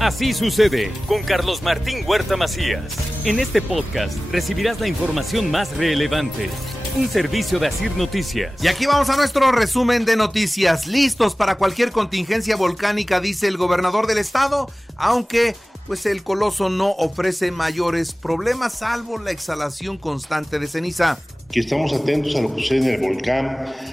Así sucede con Carlos Martín Huerta Macías. En este podcast recibirás la información más relevante. Un servicio de Asir Noticias. Y aquí vamos a nuestro resumen de noticias. Listos para cualquier contingencia volcánica, dice el gobernador del estado, aunque pues el coloso no ofrece mayores problemas salvo la exhalación constante de ceniza que estamos atentos a lo que sucede en el volcán,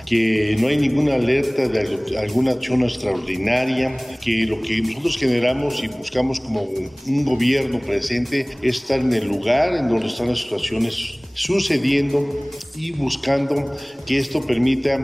que no hay ninguna alerta de alguna acción extraordinaria, que lo que nosotros generamos y buscamos como un gobierno presente es estar en el lugar en donde están las situaciones sucediendo y buscando que esto permita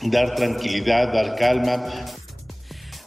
dar tranquilidad, dar calma,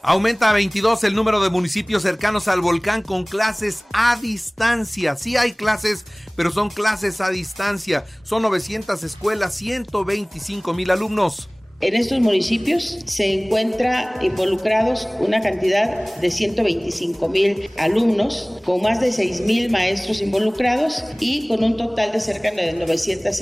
Aumenta a 22 el número de municipios cercanos al volcán con clases a distancia. Sí hay clases, pero son clases a distancia. Son 900 escuelas, 125 mil alumnos. En estos municipios se encuentra involucrados una cantidad de 125 mil alumnos, con más de 6 mil maestros involucrados y con un total de cerca de 900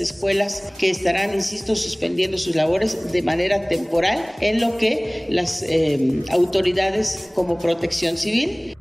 escuelas que estarán, insisto, suspendiendo sus labores de manera temporal en lo que las eh, autoridades como protección civil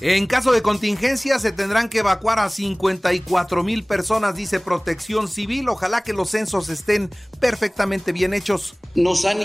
en caso de contingencia se tendrán que evacuar a 54 mil personas, dice Protección Civil. Ojalá que los censos estén perfectamente bien hechos. Nos han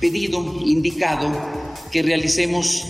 pedido, indicado, que realicemos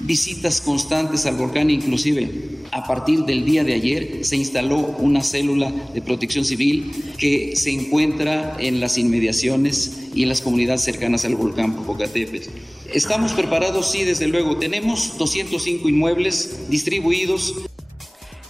visitas constantes al volcán, inclusive a partir del día de ayer se instaló una célula de protección civil que se encuentra en las inmediaciones y en las comunidades cercanas al volcán Popocatépetl. Estamos preparados, sí, desde luego. Tenemos 205 inmuebles distribuidos.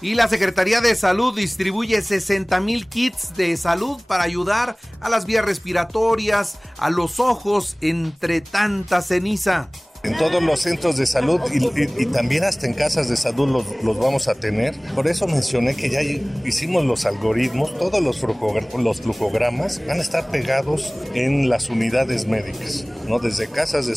Y la Secretaría de Salud distribuye 60 mil kits de salud para ayudar a las vías respiratorias, a los ojos, entre tanta ceniza en todos los centros de salud y, también hasta en casas de salud los, los, vamos a tener. Por eso mencioné que ya hicimos los algoritmos, todos los, los flujogramas van a estar pegados en las unidades médicas, ¿no? desde casas de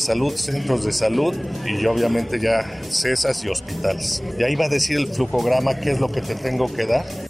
salud, centros de salud y obviamente ya cesas y hospitales. Y ahí va a decir el flujograma qué es lo que te tengo que dar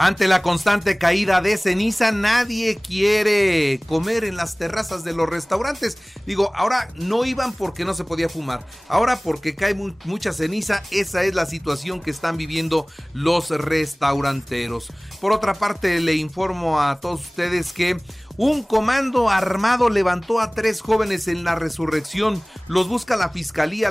ante la constante caída de ceniza, nadie quiere comer en las terrazas de los restaurantes. Digo, ahora no iban porque no se podía fumar. Ahora porque cae mucha ceniza, esa es la situación que están viviendo los restauranteros. Por otra parte, le informo a todos ustedes que un comando armado levantó a tres jóvenes en la resurrección. Los busca la Fiscalía,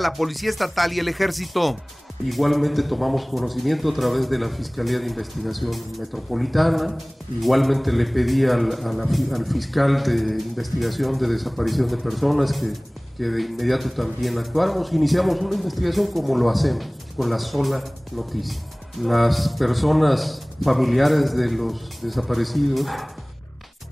la Policía Estatal y el Ejército. Igualmente tomamos conocimiento a través de la Fiscalía de Investigación Metropolitana. Igualmente le pedí al, al fiscal de investigación de desaparición de personas que, que de inmediato también actuáramos. Iniciamos una investigación como lo hacemos, con la sola noticia. Las personas familiares de los desaparecidos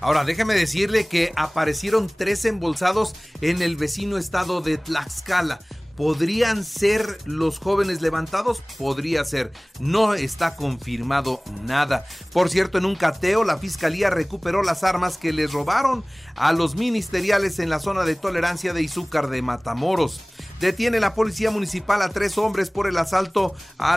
Ahora, déjeme decirle que aparecieron tres embolsados en el vecino estado de Tlaxcala. ¿Podrían ser los jóvenes levantados? Podría ser. No está confirmado nada. Por cierto, en un cateo, la fiscalía recuperó las armas que les robaron a los ministeriales en la zona de tolerancia de Izúcar de Matamoros. Detiene la policía municipal a tres hombres por el asalto a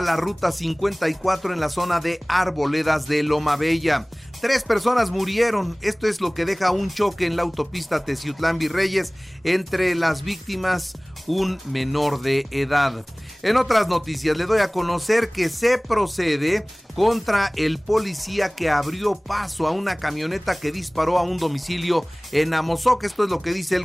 la ruta 54 en la zona de Arboledas de Loma Bella. Tres personas murieron. Esto es lo que deja un choque en la autopista Teciutlán Virreyes entre las víctimas un menor de edad. En otras noticias le doy a conocer que se procede contra el policía que abrió paso a una camioneta que disparó a un domicilio en Amozoc. Esto es lo que dice el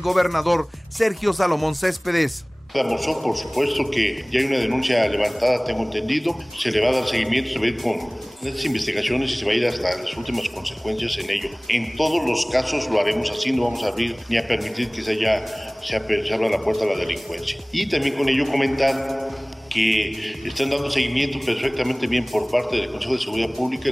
gobernador Sergio Salomón Céspedes. Amozoc, por supuesto que ya hay una denuncia levantada, tengo entendido. Se le va a dar seguimiento, se va a ir con estas investigaciones y se va a ir hasta las últimas consecuencias en ello. En todos los casos lo haremos así, no vamos a abrir ni a permitir que se, haya, se, abra la puerta a la delincuencia. Y también con ello comentar que están dando seguimiento perfectamente bien por parte del Consejo de Seguridad Pública.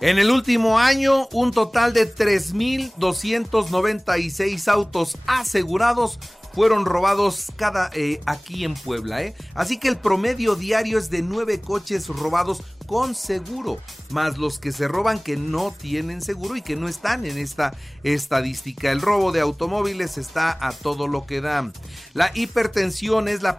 En el último año, un total de 3.296 autos asegurados fueron robados cada eh, aquí en Puebla. ¿eh? Así que el promedio diario es de nueve coches robados con seguro, más los que se roban que no tienen seguro y que no están en esta estadística. El robo de automóviles está a todo lo que da. La hipertensión es la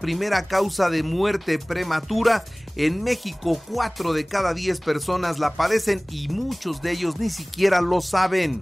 primera causa de muerte prematura. En México, 4 de cada 10 personas la padecen y muchos de ellos ni siquiera lo saben.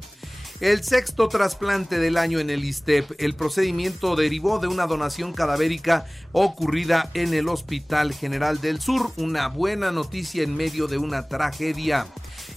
El sexto trasplante del año en el ISTEP. El procedimiento derivó de una donación cadavérica ocurrida en el Hospital General del Sur. Una buena noticia en medio de una tragedia.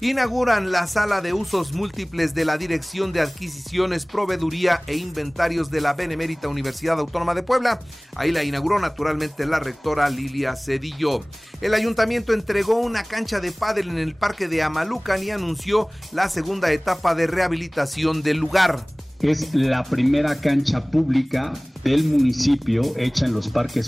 Inauguran la sala de usos múltiples de la Dirección de Adquisiciones, Proveeduría e Inventarios de la Benemérita Universidad Autónoma de Puebla. Ahí la inauguró naturalmente la rectora Lilia Cedillo. El ayuntamiento entregó una cancha de pádel en el Parque de Amalucan y anunció la segunda etapa de rehabilitación del lugar. Es la primera cancha pública del municipio hecha en los parques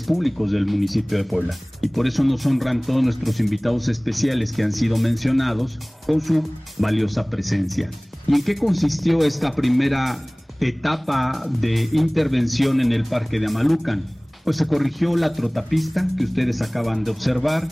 públicos del municipio de Puebla. Y por eso nos honran todos nuestros invitados especiales que han sido mencionados con su valiosa presencia. ¿Y en qué consistió esta primera etapa de intervención en el parque de Amalucan? Pues se corrigió la trotapista que ustedes acaban de observar,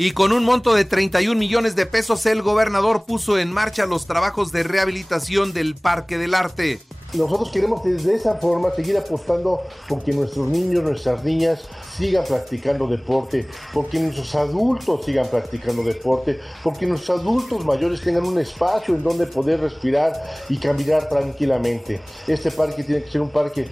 y con un monto de 31 millones de pesos el gobernador puso en marcha los trabajos de rehabilitación del Parque del Arte. Nosotros queremos de esa forma seguir apostando porque nuestros niños, nuestras niñas sigan practicando deporte, porque nuestros adultos sigan practicando deporte, porque nuestros adultos mayores tengan un espacio en donde poder respirar y caminar tranquilamente. Este parque tiene que ser un parque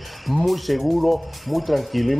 muy seguro, muy tranquilo.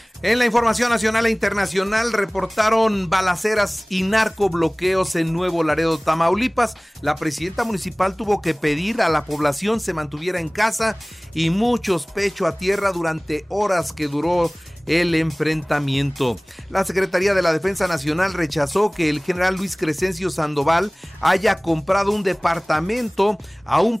En la información nacional e internacional reportaron balaceras y narcobloqueos en Nuevo Laredo, Tamaulipas. La presidenta municipal tuvo que pedir a la población se mantuviera en casa y muchos pecho a tierra durante horas que duró el enfrentamiento. La Secretaría de la Defensa Nacional rechazó que el general Luis Crescencio Sandoval haya comprado un departamento a un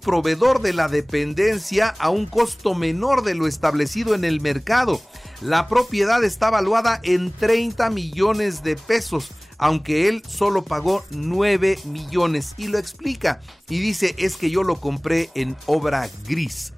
proveedor de la dependencia a un costo menor de lo establecido en el mercado. La está valuada en 30 millones de pesos aunque él solo pagó 9 millones y lo explica y dice es que yo lo compré en obra gris.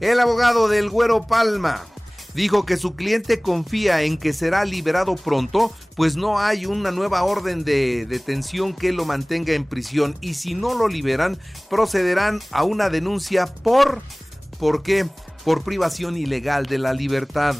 El abogado del Güero Palma dijo que su cliente confía en que será liberado pronto, pues no hay una nueva orden de detención que lo mantenga en prisión y si no lo liberan, procederán a una denuncia por ¿por qué? Por privación ilegal de la libertad.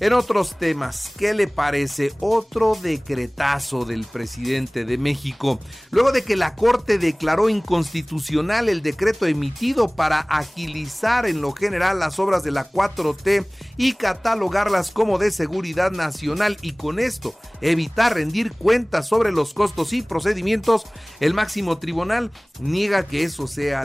En otros temas, ¿qué le parece otro decretazo del presidente de México? Luego de que la Corte declaró inconstitucional el decreto emitido para agilizar en lo general las obras de la 4T y catalogarlas como de seguridad nacional y con esto evitar rendir cuentas sobre los costos y procedimientos, el máximo tribunal niega que eso sea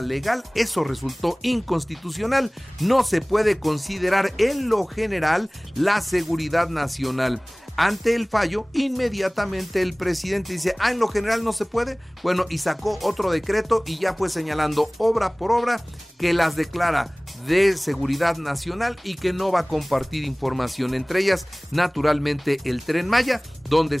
legal, eso resultó inconstitucional, no se puede considerar en lo general las seguridad nacional. Ante el fallo, inmediatamente el presidente dice, ah, en lo general no se puede. Bueno, y sacó otro decreto y ya fue señalando obra por obra que las declara de seguridad nacional y que no va a compartir información. Entre ellas, naturalmente, el tren Maya, donde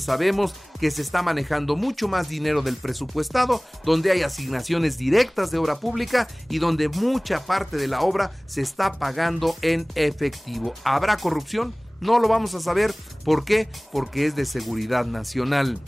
sabemos que se está manejando mucho más dinero del presupuestado, donde hay asignaciones directas de obra pública y donde mucha parte de la obra se está pagando en efectivo. ¿Habrá corrupción? No lo vamos a saber. ¿Por qué? Porque es de seguridad nacional.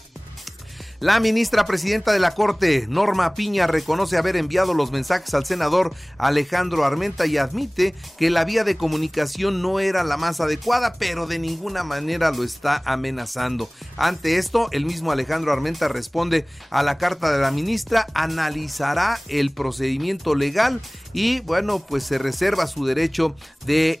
La ministra presidenta de la Corte, Norma Piña, reconoce haber enviado los mensajes al senador Alejandro Armenta y admite que la vía de comunicación no era la más adecuada, pero de ninguna manera lo está amenazando. Ante esto, el mismo Alejandro Armenta responde a la carta de la ministra, analizará el procedimiento legal y bueno, pues se reserva su derecho de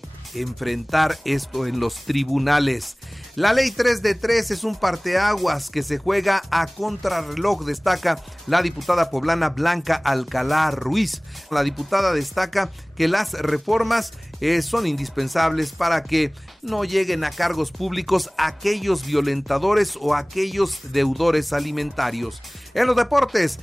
enfrentar esto en los tribunales. La ley 3 de 3 es un parteaguas que se juega a contrarreloj, destaca la diputada poblana Blanca Alcalá Ruiz. La diputada destaca que las reformas eh, son indispensables para que no lleguen a cargos públicos aquellos violentadores o aquellos deudores alimentarios. En los deportes,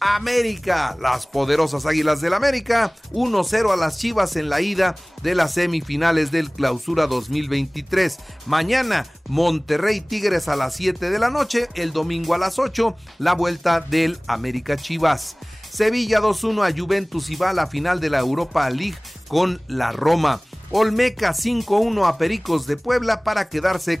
América, las poderosas Águilas del América, 1-0 a las Chivas en la ida de las semifinales del Clausura 2023. Mañana, Monterrey Tigres a las 7 de la noche, el domingo a las 8, la vuelta del América Chivas. Sevilla 2-1 a Juventus y va a la final de la Europa League con la Roma. Olmeca 5-1 a Pericos de Puebla para quedarse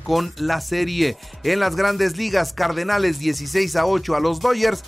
con la serie. En las grandes ligas, Cardenales 16 a 8 a los Dodgers.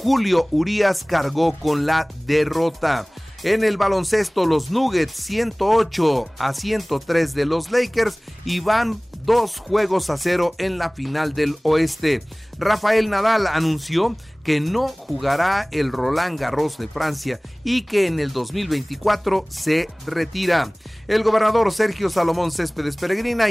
Julio Urias cargó con la derrota. En el baloncesto, los Nuggets 108 a 103 de los Lakers y van dos juegos a cero en la final del oeste. Rafael Nadal anunció que no jugará el Roland Garros de Francia y que en el 2024 se retira. El gobernador Sergio Salomón Céspedes Peregrina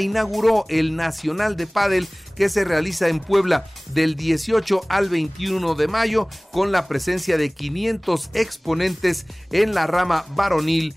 inauguró el Nacional de Padel que se realiza en Puebla del 18 al 21 de mayo con la presencia de 500 exponentes en la rama varonil